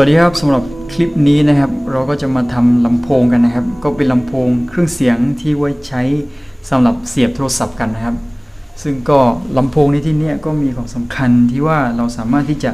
วัสดีครับสำหรับคลิปนี้นะครับ เราก็จะมาทำลำโพงกันนะครับ ก็เป็นลำโพงเครื่องเสียงที่ไว้ใช้สำหรับเสียบโทรศัพท์กันนะครับ ซึ่งก็ลำโพงในที่นี้ก็มีของสำคัญที่ว่าเราสามารถที่จะ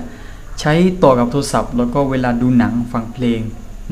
ใช้ต่อกับโทรศัพท์ แล้วก็เวลาดูหนังฟังเพลง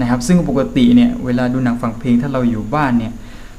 นะครับ ซึ่งปกติเนี่ยเวลาดูหนังฟังเพลงถ้าเราอยู่บ้านเนี่ย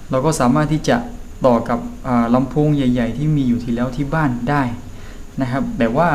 เราก็สามารถที่จะต่อกับอ่าลำโพงใหญ่ ๆ ที่มีอยู่ที่แล้วที่บ้านได้นะครับ แต่ว่า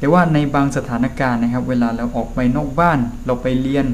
แต่ว่าในบางสถานการณ์นะครับ เวลาเราออกไปนอกบ้าน เราไปเรียน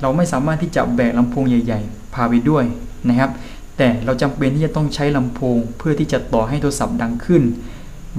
เราไม่สามารถที่จะแบกลำโพงใหญ่ ๆ พาไปด้วยนะครับ แต่เราจำเป็นที่จะต้องใช้ลำโพง เพื่อที่จะต่อให้โทรศัพท์ดังขึ้น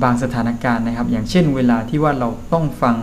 บางสถานการณ์นะครับ อย่างเช่น เวลาที่ว่าเราต้องฟัง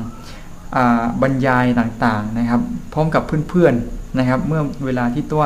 อ่าบรรยายต่างๆนะครับ พร้อมกับเพื่อนๆนะครับ เมื่อเวลาที่ตัว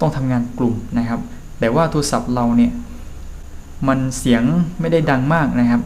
ต้องทำงานกลุ่มนะครับ แต่ว่าโทรศัพท์เราเนี่ยมันเสียงไม่ได้ดังมากนะครับ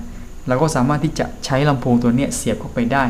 เราก็สามารถที่จะใช้ลำโพงตัวนี้เสียบเข้าไปได้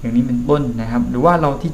อย่างนี้เป็นต้นนะครับ หรือว่าเราที่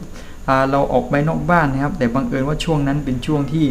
เราออกไปนอกบ้านนะครับ แต่บังเอิญว่าช่วงนั้นเป็นช่วงที่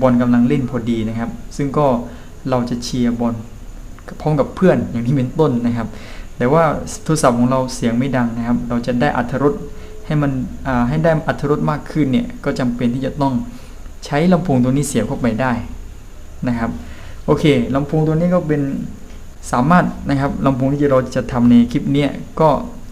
บอลกำลังเล่นพอดีนะครับ ซึ่งก็เราจะเชียร์บอลพร้อมกับเพื่อนอย่างนี้เป็นต้นนะครับ แต่ว่าโทรศัพท์ของเราเสียงไม่ดังนะครับ เราจะได้อัธรสให้มันให้ได้อัธรสมากขึ้นเนี่ยก็จำเป็นที่จะต้องใช้ลำโพงตัวนี้เสียบเข้าไปได้นะครับ โอเคลำโพงตัวนี้ก็เป็น สามารถนะครับลำโพงที่เราจะทำในคลิปเนี้ยก็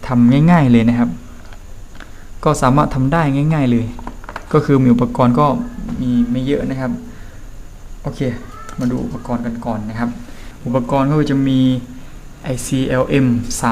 ทำง่าย ๆเลยนะครับ ก็สามารถทำได้ง่าย ๆเลย ก็คือมีอุปกรณ์ก็มีไม่เยอะนะครับโอเค มาดูอุปกรณ์กันก่อนนะครับ อุปกรณ์ก็จะมี ICLM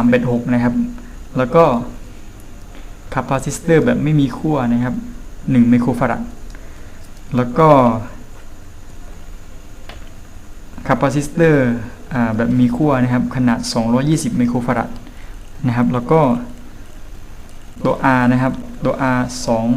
386 นะครับ แล้วก็คาปาซิสเตอร์แบบไม่มีขั้วนะครับ1ไมโครฟาราดแล้วก็คาปาซิสเตอร์ แบบมีขั้วนะครับ ขนาด 220 ไมโครฟาราดนะครับ แล้วก็ตัว R นะครับ ตัว R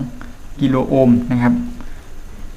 2 กิโลโอห์มนะครับ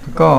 แล้วก็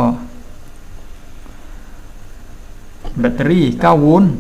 แบตเตอรี่ 9 โวลต์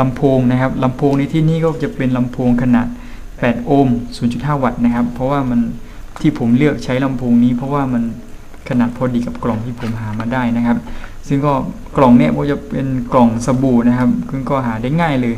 ลำโพงนะครับลำโพงในที่นี้ก็จะเป็นลำโพงขนาด 8 โอห์ม 0.5 วัตต์นะครับ เพราะว่ามันที่ผมเลือกใช้ลำโพงนี้ เพราะว่ามันขนาดพอดีกับกล่องที่ผมหามาได้นะครับ ซึ่งก็กล่องเนี้ยก็จะเป็นกล่องสบู่นะครับซึ่งก็หาได้ง่ายเลย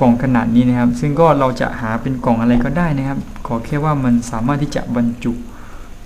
กล่องขนาดนี้นะครับ ซึ่งก็เราจะหาเป็นกล่องอะไรก็ได้นะครับ ขอแค่ว่ามันสามารถที่จะบรรจุ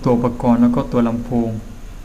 ตัวอุปกรณ์แล้วก็ตัวลำโพง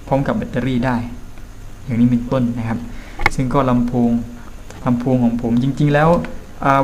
พร้อมกับแบตเตอรี่ได้ อย่างนี้เป็นต้นนะครับ ซึ่งก็ลำโพงลำโพงของผมจริง ๆ แล้ว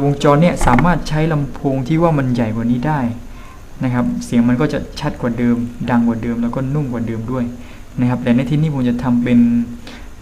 วงจรเนี่ยสามารถใช้ลำโพงที่ว่ามันใหญ่กว่านี้ได้นะครับ เสียงมันก็จะชัดกว่าเดิม ดังกว่าเดิม แล้วก็นุ่มกว่าเดิมด้วยนะครับ แต่ในที่นี้ผมจะทำเป็น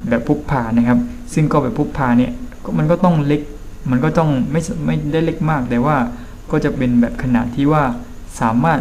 แบบพุกพานะครับ ซึ่งก็แบบพุกพาเนี่ยมันก็ต้องเล็ก มันก็ต้องไม่ไม่ได้เล็กมาก แต่ว่าก็จะเป็นแบบขนาดที่ว่าสามารถ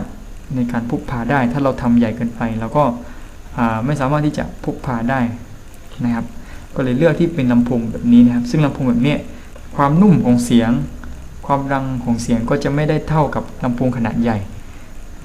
ในการพุกพาได้ ถ้าเราทำใหญ่เกินไปเราก็ไม่สามารถที่จะพุกพาได้นะครับ ก็เลยเลือกที่เป็นลำโพงแบบนี้นะครับ ซึ่งลำโพงแบบนี้ความนุ่มของเสียง ความดังของเสียงก็จะไม่ได้เท่ากับลำโพงขนาดใหญ่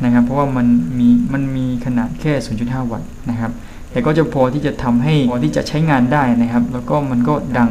นะครับ เพราะว่ามันมีมันมีขนาดแค่ 0.5 วัตต์นะครับ แต่ก็จะพอที่จะทำให้พอที่จะใช้งานได้นะครับ แล้วก็มันก็ดัง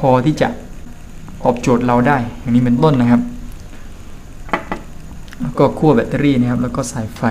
พอที่จะตอบโจทย์เราได้ อย่างนี้เป็นต้นนะครับ แล้วก็ขั้วแบตเตอรี่นะครับ แล้วก็สายไฟ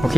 โอเค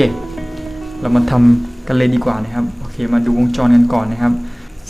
เรามาทำกันเลยดีกว่านะครับ โอเค มาดูวงจรกันก่อนนะครับ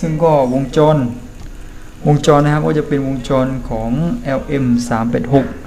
ซึ่งก็วงจร วงจรนะครับ ก็จะเป็นวงจรของ LM 386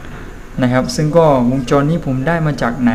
นะครับ ซึ่งก็วงจรนี้ผมได้มาจากไหน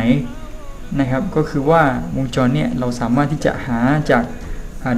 นะครับ ก็คือว่าวงจรเนี่ยเราสามารถที่จะหาจาก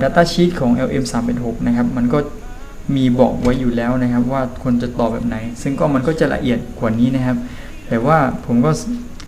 Data Sheet ของ LM 386นะครับ มันก็มีบอกไว้อยู่แล้วนะครับ ว่าควรจะต่อแบบไหน ซึ่งก็มันก็จะละเอียดกว่านี้นะครับ แต่ว่าผมก็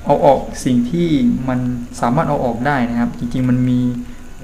เอาออกสิ่งที่มันสามารถเอาออกได้นะครับ จริงๆ มันมี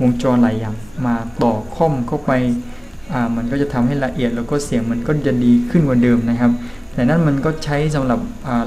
วงจรหลายอย่างมาต่อค่อมเข้าไป มันก็จะทำให้ละเอียดแล้วก็เสียงมันก็จะดีขึ้นกว่าเดิมนะครับ แต่นั้นมันก็ใช้สำหรับ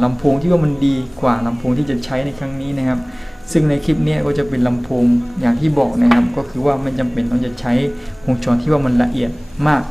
ลำโพงที่ว่ามันดีกว่าลำโพงที่จะใช้ในครั้งนี้นะครับ ซึ่งในคลิปนี้ก็จะเป็นลำโพงอย่างที่บอกนะครับ ก็คือว่าไม่จำเป็นต้องจะใช้วงจรที่ว่ามันละเอียดมาก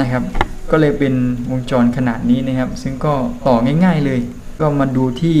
นะครับ ก็เลยเป็นวงจรขนาดนี้นะครับ ซึ่งก็ต่อง่าย ๆเลย ก็มาดูที่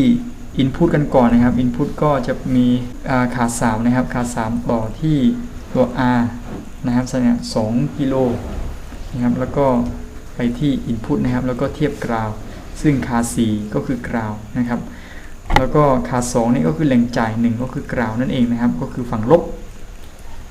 Input กันก่อนนะครับ Input ก็จะมีขา3นะครับขา3ต่อที่ตัว R นะครับสัญญา2กิโลนะครับแล้วก็ ไปที่ Input นะครับ แล้วก็เทียบกราว ซึ่งขา4ก็คือกราวนะครับ แล้วก็ขา2นี่ก็คือแหล่งจ่าย 1 ก็คือกราวนั่นเองนะครับ ก็คือฝั่งลบ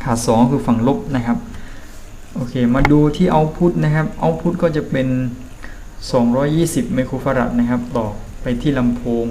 ขา2คือฝั่งลบนะครับโอเค มาดูที่ output นะครับ output ก็จะเป็น 220 ไมโครฟาราดนะครับ ต่อไปที่ลำโพง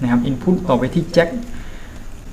นะครับ input ต่อไปที่แจ็ค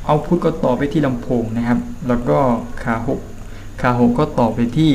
output ก็ต่อไปที่ลำโพงนะครับ แล้วก็ขา6ขา6ก็ต่อไปที่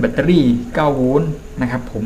แบตเตอรี่ 9 โวลต์นะครับผม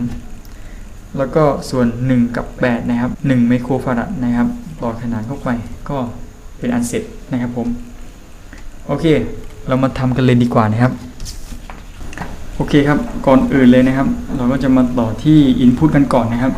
แล้วก็ส่วน 1 กับ 8 นะครับ 1 ไมโครฟาราดนะครับ ต่อขนานเข้าไปก็เป็นอันเสร็จนะครับผม โอเค เรามาทำกันเลยดีกว่านะครับ โอเคครับ ก่อนอื่นเลยนะครับ เราก็จะมาต่อที่ Input กันก่อนนะครับ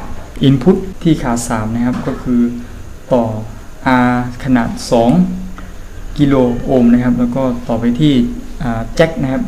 Input ที่ขา 3 นะครับ ก็คือต่อ R ขนาด 2 กิโลโอห์มนะครับ แล้วก็ต่อไปที่แจ็คนะครับ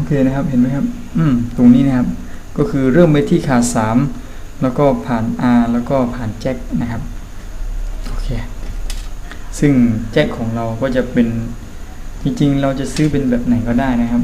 โอเคนะครับเห็นไหมครับ อืมตรงนี้นะครับ ก็คือเริ่มไปที่ขา3แล้วก็ผ่าน R แล้วก็ผ่านแจ็คนะครับโอเคซึ่งแจ็คของเราก็จะเป็นจริงๆ เราจะซื้อเป็นแบบไหนก็ได้นะครับ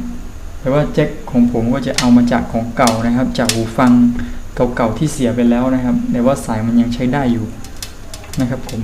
แต่ว่าแจ็คของผมก็จะเอามาจากของเก่านะครับ จากหูฟังเก่าๆที่เสียไปแล้วนะครับ แต่ว่าสายมันยังใช้ได้อยู่นะครับผม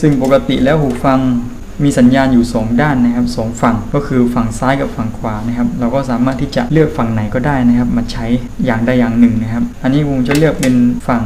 ซึ่งปกติแล้วหูฟัง มีสัญญาณอยู่ 2 ด้านนะครับสองฝั่งก็คือฝั่งซ้ายกับฝั่งขวานะครับ เราก็สามารถที่จะเลือกฝั่งไหนก็ได้นะครับ มาใช้อย่างใดอย่างหนึ่งนะครับ อันนี้ผมจะเลือกเป็นฝั่ง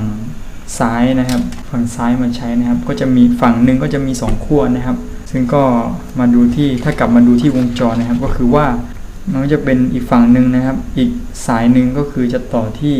ซ้ายนะครับ ฝั่งซ้ายมาใช้นะครับ ก็จะมีฝั่งหนึ่งก็จะมี 2 ขั้วนะครับ ซึ่งก็มาดูที่ถ้ากลับมาดูที่วงจรนะครับ ก็คือว่ามันก็จะเป็นอีกฝั่งหนึ่งนะครับ อีกสายหนึ่งก็คือจะต่อที่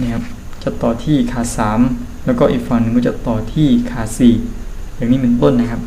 นี่ครับจะต่อที่ขา3แล้วก็อีกฝั่งหนึ่งก็จะต่อที่ขา4อย่างนี้เป็นต้นนะครับ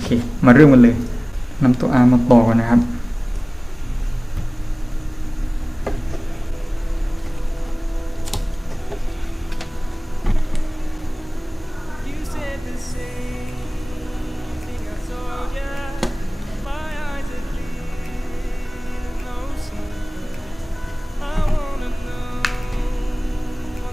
โอเค มาเริ่มกันเลยนำตัว R มาต่อกันนะครับ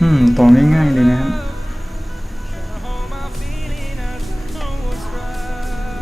อืม ต่อง่ายๆเลยนะครับ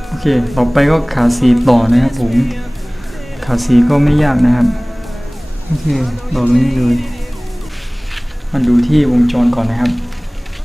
โอเค ต่อไปก็ขาสีต่อนะครับผม ขาสีก็ไม่ยากนะครับ โอเค ต่อตรงนี้เลย มาดูที่วงจรก่อนนะครับ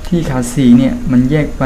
ที่ขาสีเนี่ยมันแยกไป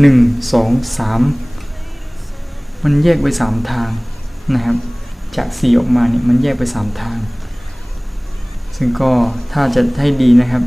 1 2 3 มันแยกไป 3 ทางนะครับ จากสีออกมาเนี่ยมันแยกไป 3 ทาง ซึ่งก็ถ้าจะให้ดีนะครับ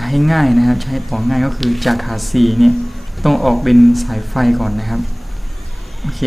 จะให้ง่ายนะครับให้ต่อง่ายก็คือจากขาสีเนี่ยต้องออกเป็นสายไฟก่อนนะครับ โอเค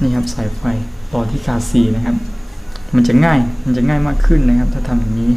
นี่ครับสายไฟต่อที่ขาสีนะครับ มันจะง่าย มันจะง่ายมากขึ้นนะครับ ถ้าทำอย่างนี้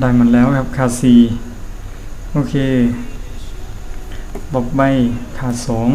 ได้มันแล้วครับขาสีโอเค ต่อไปขาสอง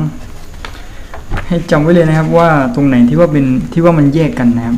ให้จำไว้เลยนะครับว่าตรงไหนที่ว่าเป็นที่ว่ามันแยกกันนะครับ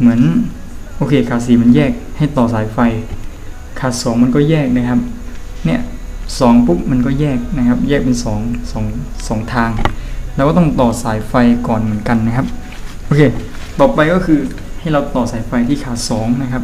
เหมือนโอเคขาสี่มันแยกให้ต่อสายไฟ ขาสองมันก็แยกนะครับ เนี่ยสองปุ๊บมันก็แยกนะครับ แยกเป็นสองสองสองทางแล้วก็ต้องต่อสายไฟก่อนเหมือนกันนะครับโอเค ต่อไปก็คือให้เราต่อสายไฟที่ขาสองนะครับ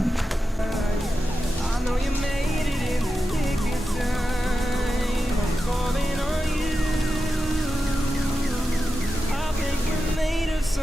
โอ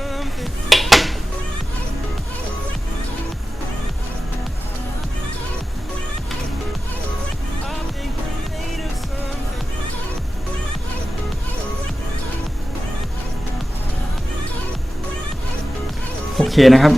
เคนะครับ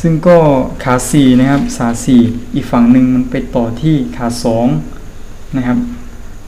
ซึ่งก็ขา4นะครับขา4อีกฝั่งหนึ่งมันไปต่อที่ขา2นะครับ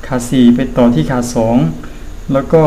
ขา4ไปต่อที่ขา2แล้วก็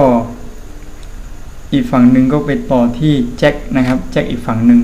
อีกฝั่งหนึ่งก็ไปต่อที่แจ็คนะครับแจ็คอีกฝั่งหนึ่ง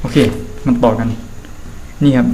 โอเค มันต่อกัน นี่ครับ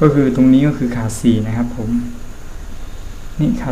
ก็คือตรงนี้ก็คือขา4นะครับ ผม นี่ขา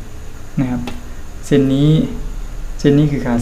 4นะครับ เส้นนี้เส้นนี้คือขา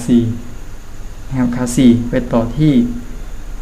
4นะครับขา4ไปต่อที่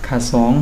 ขาสอง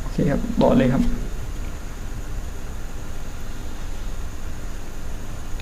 โอเคครับต่อเลยครับ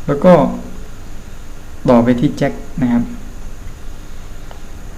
แล้วก็ ต่อไปที่แจ็คนะครับ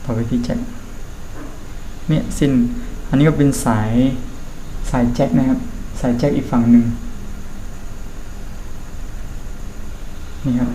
ต่อไปที่แจ็คเนี่ยสิ้น อันนี้ก็เป็นสายสายแจ็คนะครับ สายแจ็คอีกฝั่งหนึ่งนี่ครับ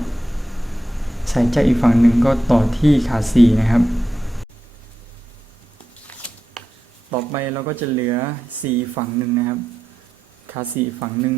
สายแจ็คอีกฝั่งหนึ่งก็ต่อที่ขาสี่นะครับ ต่อไปเราก็จะเหลือสี่ฝั่งหนึ่งนะครับ ขาสี่ฝั่งหนึ่ง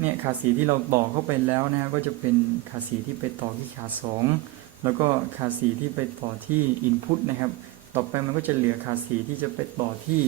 เนี่ยขาสีที่เราต่อเข้าไปแล้วนะครับก็จะเป็นขาสีที่ไปต่อที่ขาสองแล้วก็ขาสีที่ไปต่อที่ input นะครับ ต่อไปมันก็จะเหลือขาสีที่จะไปต่อที่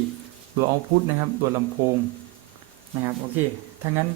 ตัว output นะครับ ตัวลำโพงนะครับโอเคถ้างั้น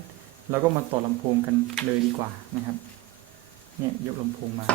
เราก็มาต่อลำโพงกันเลยดีกว่านะครับเนี่ยยกลำโพงมา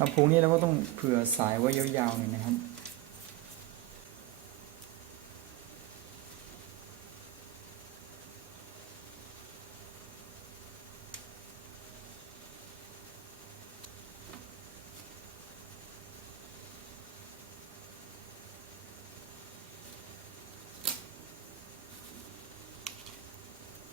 ลำโพงนี้เราก็ต้องเผื่อสายไว้ยาวๆหน่อยนะครับ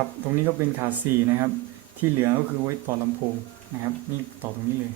ครับตรงนี้ก็เป็นขาสี่นะครับ ที่เหลือก็คือไว้ต่อลำโพงนะครับ นี่ต่อตรงนี้เลย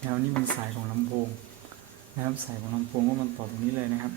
นะครับนี่เป็นสายของลำโพงนะครับ สายของลำโพงก็มันต่อตรงนี้เลยนะครับ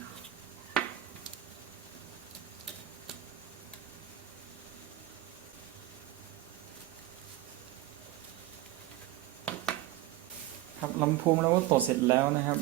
ครับลำโพงเราก็ต่อเสร็จแล้วนะครับ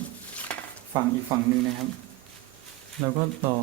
ฝั่งอีกฝั่งหนึ่งนะครับเราก็ต่อ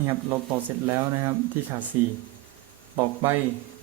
นี่ครับเราต่อเสร็จแล้วนะครับที่ขาสี่ต่อไป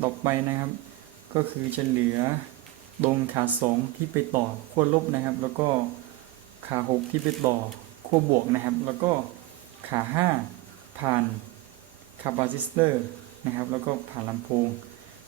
ต่อไปนะครับ ก็คือจะเหลือตรงขาสองที่ไปต่อขั้วลบนะครับ แล้วก็ขาหกที่ไปต่อขั้วบวกนะครับ แล้วก็ขาห้าผ่านคาปาซิสเตอร์นะครับ แล้วก็ผ่านลำโพง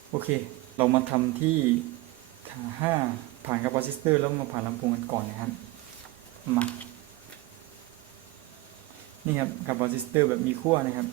โอเค เรามาทำที่ขาห้าผ่านคาปาซิสเตอร์แล้วมาผ่านลำโพงกันก่อนนะครับมา นี่ครับกับวาซิสเตอร์แบบมีขั้วนะครับ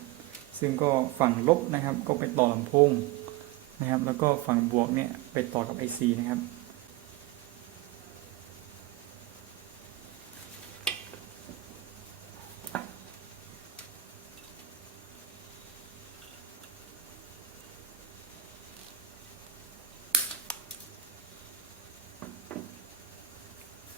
ซึ่งก็ฝั่งลบนะครับ ก็ไปต่อลำโพงนะครับ แล้วก็ฝั่งบวกเนี่ยไปต่อกับ IC นะครับ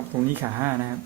ครับ ตรงนี้ขาห้านะครับ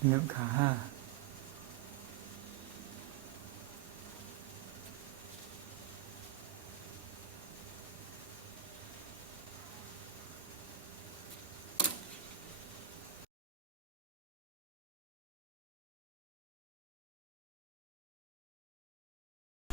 นี่ครับขาห้า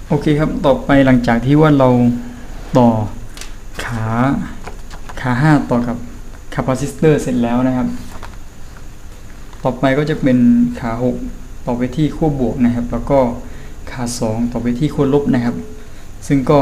โอเคครับ ต่อไปหลังจากที่ว่าเราต่อขาขาห้าต่อกับ คาปาซิสเตอร์เสร็จแล้วนะครับ ต่อไปก็จะเป็นขาหกต่อไปที่ขั้วบวกนะครับ แล้วก็ขาสองต่อไปที่ขั้วลบนะครับ ซึ่งก็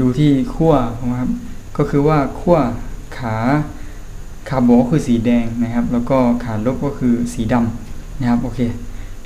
ดูที่ขั้วนะครับ ก็คือว่าขั้วขาขาบวกก็คือสีแดงนะครับ แล้วก็ขาลบก็คือสีดำนะครับโอเค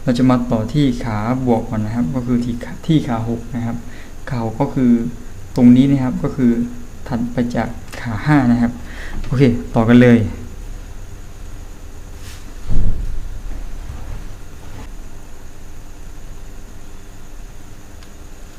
เราจะมาต่อที่ขาบวกก่อนนะครับ ก็คือที่ขาที่ขาหกนะครับขาหกก็คือตรงนี้นะครับก็คือถัดไปจากขาห้านะครับ โอเค ต่อกันเลย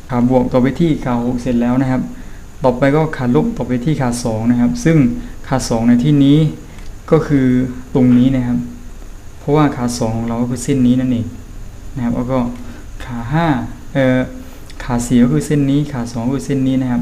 ขาบวกต่อไปที่ขาหกเสร็จแล้วนะครับ ต่อไปก็ขาลบต่อไปที่ขาสองนะครับ ซึ่งขาสองในที่นี้ก็คือตรงนี้นะครับ เพราะว่าขาสองของเราก็คือเส้นนี้นั่นเองนะครับ แล้วก็ขาห้าเอ่อขาสี่ก็คือเส้นนี้ ขาสองก็คือเส้นนี้นะครับ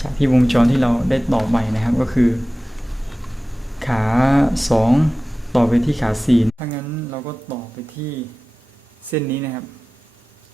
จากที่วงจรที่เราได้ต่อไปนะครับก็คือ ขาสองต่อไปที่ขาสี่ถ้างั้นเราก็ต่อไปที่เส้นนี้นะครับ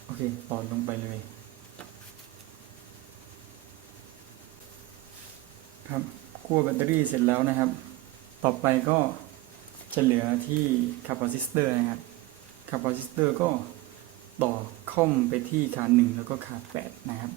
โอเค ต่อลงไปเลย ครับขั้วแบตเตอรี่เสร็จแล้วนะครับ ต่อไปก็จะเหลือที่คาปาซิสเตอร์นะครับคาปาซิสเตอร์ก็ต่อค่อมไปที่ขาหนึ่งแล้วก็ขาแปดนะครับ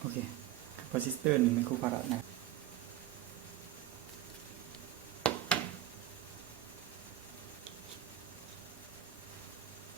โอเคคาปาซิสเตอร์หนึ่งไมโครฟาราดนะ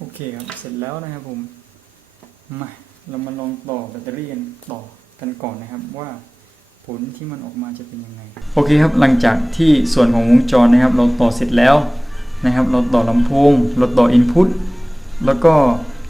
โอเคครับ เสร็จแล้วนะครับผม มา เรามาลองต่อแบตเตอรี่กันต่อกันก่อนนะครับว่าผลที่มันออกมาจะเป็นยังไง โอเคครับ หลังจากที่ส่วนของวงจรนะครับ เราต่อเสร็จแล้วนะครับ เราต่อลำโพง เราต่ออินพุต แล้วก็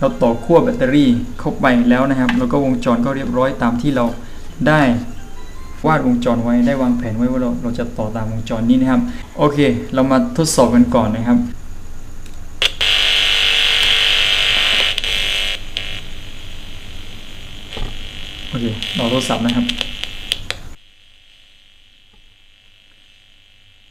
เราต่อขั้วแบตเตอรี่เข้าไปแล้วนะครับ แล้วก็วงจรก็เรียบร้อยตามที่เราได้วาดวงจรไว้ได้วางแผนไว้ว่าเราเราจะต่อตามวงจรนี้นะครับ โอเค เรามาทดสอบกันก่อนนะครับ โอเคต่อโทรศัพท์นะครับ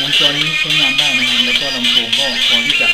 วงจรนี้ใช้งานได้นะครับแล้วก็ลำโพงก็พอที่จะ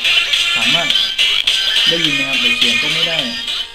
สามารถได้ยินนะครับแต่เสียงก็ไม่ได้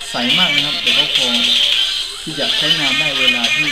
ใสมากนะครับ แต่ก็พอที่จะใช้งานได้เวลาที่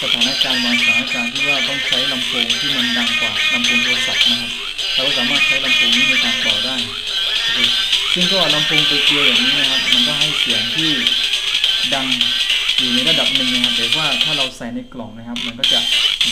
สถานการณ์บางสถานการณ์ที่ว่าต้องใช้ลำโพงที่มันดังกว่าลำโพงโทรศัพท์นะครับเราก็สามารถใช้ลำโพงนี้ในการต่อได้ ซึ่งก็ลำโพงเกียวอย่างนี้นะครับ มันก็ให้เสียงที่ดังอยู่ในระดับหนึ่งนะครับแต่ว่าถ้าเราใส่ในกล่องนะครับ มันก็จะ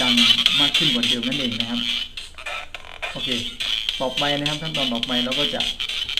ดังมากขึ้นกว่าเดิมนั่นเองนะครับ โอเค ต่อไปนะครับขั้นตอนต่อไปเราก็จะ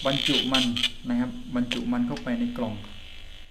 บรรจุมันนะครับ บรรจุมันเข้าไปในกล่อง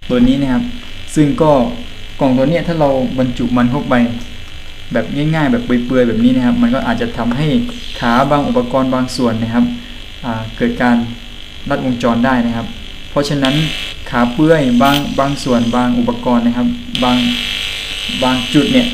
ตัวนี้นะครับ ซึ่งก็กล่องตัวนี้ถ้าเราบรรจุมันเข้าไป แบบง่าย ๆ แบบเปื่อยๆแบบนี้นะครับ มันก็อาจจะทำให้ขาบางอุปกรณ์บางส่วนนะครับเกิดการลัดวงจรได้นะครับ เพราะฉะนั้นขาเปื่อยบางบางส่วนบางอุปกรณ์นะครับ บางบางจุดเนี่ย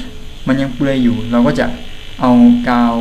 มันยังเปื่อยอยู่ เราก็จะเอากาว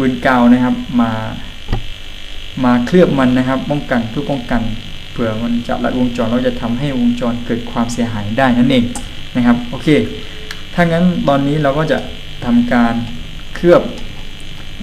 ปืนกาวนะครับ มา มาเคลือบมันนะครับ ป้องกันเพื่อป้องกันเผื่อมันจะลัดวงจรเราจะทำให้วงจรเกิดความเสียหายได้นั่นเองนะครับโอเค ถ้างั้นตอนนี้เราก็จะทำการเคลือบ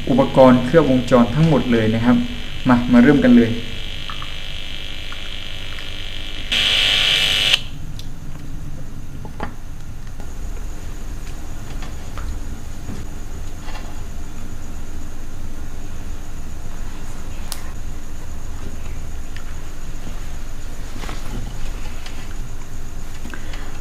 อุปกรณ์เคลือบวงจรทั้งหมดเลยนะครับ มามาเริ่มกันเลย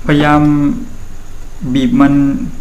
พยายามบีบมัน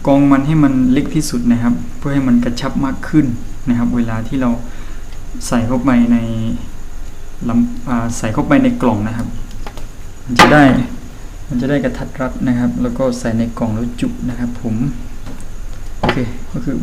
กองมันให้มันเล็กที่สุดนะครับ เพื่อให้มันกระชับมากขึ้นนะครับ เวลาที่เราใส่เข้าไปในลำใส่เข้าไปในกล่องนะครับ มันจะได้มันจะได้กระทัดรัดนะครับ แล้วก็ใส่ในกล่องแล้วจุนะครับ ผมโอเคก็คือ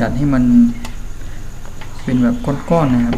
ดัดให้มันเป็นแบบก้อนๆนะครับ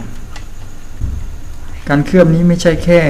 การเคลือบนี้ไม่ใช่แค่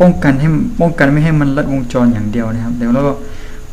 ป้องกันให้ป้องกันไม่ให้มันลัดวงจรอย่างเดียวนะครับเดี๋ยวแล้วก็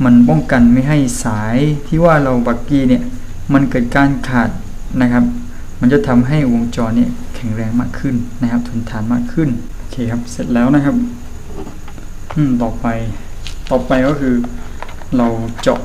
มันป้องกันไม่ให้สายที่ว่าเราบักกี้เนี่ยมันเกิดการขาดนะครับ มันจะทำให้วงจรเนี่ยแข็งแรงมากขึ้นนะครับ ทนทานมากขึ้นโอเคครับเสร็จแล้วนะครับอืมต่อไปต่อไปก็คือเราเจาะ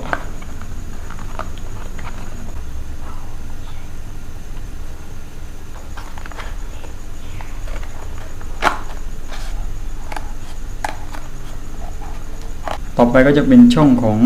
ต่อไปก็จะเป็นช่องของ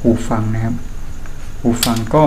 หูฟังนะครับ หูฟังก็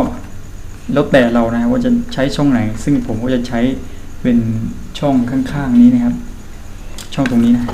แล้วแต่เรานะครับว่าจะใช้ช่องไหน ซึ่งผมก็จะใช้เป็นช่องข้างๆนี้นะครับ ช่องตรงนี้นะ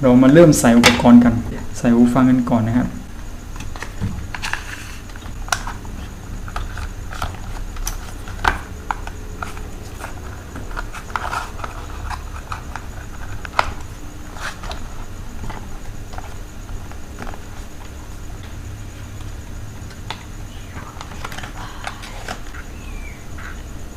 เรามาเริ่มใส่อุปกรณ์กัน ใส่หูฟังกันก่อนนะครับ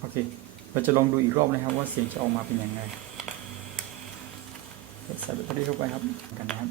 โอเค เราจะ ลองดูอีกรอบนะครับ ว่าเสียงจะออกมาเป็นยังไงใส่แบตเตอรี่เข้าไปครับกันนะครับ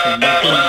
เสียงดังขึ้น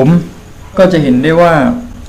ผมก็จะเห็นได้ว่า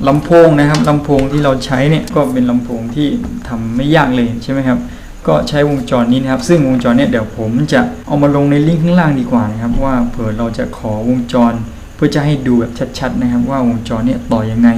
ลำโพงนะครับลำโพงที่เราใช้เนี่ยก็เป็นลำโพงที่ทำไม่ยากเลยใช่ไหมครับ ก็ใช้วงจรนี้นะครับ ซึ่งวงจรเนี่ยเดี๋ยวผมจะเอามาลงในลิงก์ข้างล่างดีกว่านะครับ ว่าเผื่อเราจะขอวงจร เพื่อจะให้ดูแบบชัดๆนะครับ ว่าวงจรเนี่ยต่อยังไง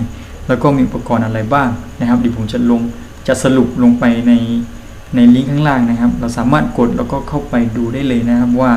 แล้วก็มีอุปกรณ์อะไรบ้างนะครับเดี๋ยวผมจะลงจะสรุปลงไปในในลิงก์ข้างล่างนะครับ เราสามารถกดแล้วก็เข้าไปดูได้เลยนะครับว่า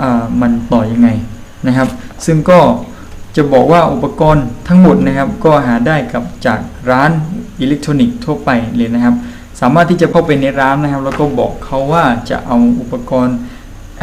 อ่ามันต่อยังไงนะครับ ซึ่งก็ จะบอกว่าอุปกรณ์ทั้งหมดนะครับก็หาได้กับจากร้านอิเล็กทรอนิกส์ทั่วไปเลยนะครับ สามารถที่จะเข้าไปในร้านนะครับ แล้วก็บอกเขาว่าจะเอาอุปกรณ์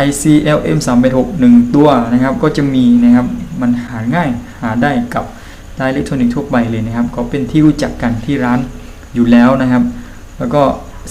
ICLM 3 6 1ตัวนะครับ ก็จะมีนะครับมันหาง่ายหาได้กับร้านอิเล็กทรอนิกส์ทั่วไปเลยนะครับ ก็เป็นที่รู้จักกันที่ร้านอยู่แล้วนะครับ แล้วก็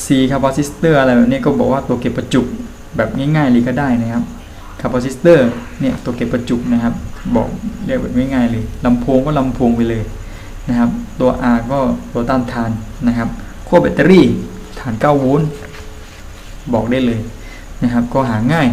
C capacitor อะไรแบบนี้ก็บอกว่าตัวเก็บประจุแบบง่ายๆเลยก็ได้นะครับ capacitor เนี่ยตัวเก็บประจุนะครับ บอกเรียกแบบง่ายๆเลยลำโพงก็ลำโพงไปเลยนะครับ ตัว R ก็ตัวต้านทานนะครับขั้วแบตเตอรี่ฐาน 9 โวลต์บอกได้เลยนะครับ ก็หาง่าย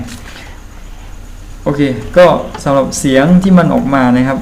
โอเค ก็สำหรับเสียงที่มันออกมานะครับ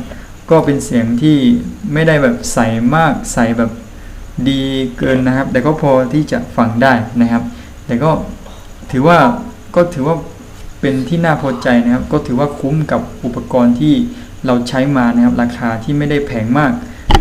ก็เป็นเสียงที่ไม่ได้แบบใสมากใสแบบดีเกินนะครับ แต่ก็พอที่จะฟังได้นะครับ แต่ก็ถือว่าก็ถือว่า เป็นที่น่าพอใจนะครับ ก็ถือว่าคุ้มกับอุปกรณ์ที่เราใช้มานะครับ ราคาที่ไม่ได้แพงมาก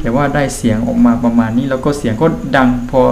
แต่ว่าได้เสียงออกมาประมาณนี้ แล้วก็เสียงก็ดังพอ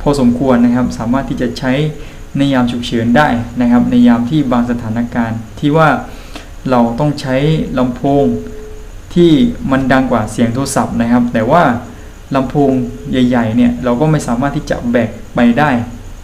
พอสมควรนะครับ สามารถที่จะใช้ในยามฉุกเฉินได้นะครับ ในยามที่บางสถานการณ์ที่ว่าเราต้องใช้ลำโพงที่มันดังกว่าเสียงโทรศัพท์นะครับ แต่ว่าลำโพงใหญ่ๆเนี่ยเราก็ไม่สามารถที่จะแบกไปได้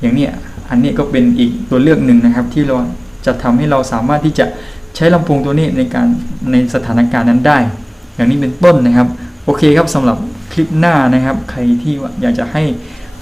อย่างเนี้ยอันนี้ก็เป็นอีกตัวเลือกหนึ่งนะครับที่เรา จะทำให้เราสามารถที่จะใช้ลำโพงตัวนี้ในการในสถานการณ์นั้นได้ อย่างนี้เป็นต้นนะครับ โอเคครับสำหรับคลิปหน้านะครับ ใครที่อยากจะให้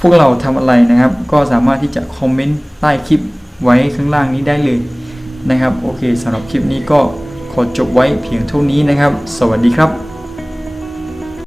พวกเราทำอะไรนะครับ ก็สามารถที่จะคอมเมนต์ใต้คลิปไว้ข้างล่างนี้ได้เลยนะครับ โอเคสำหรับคลิปนี้ก็ขอจบไว้เพียงเท่านี้นะครับ สวัสดีครับ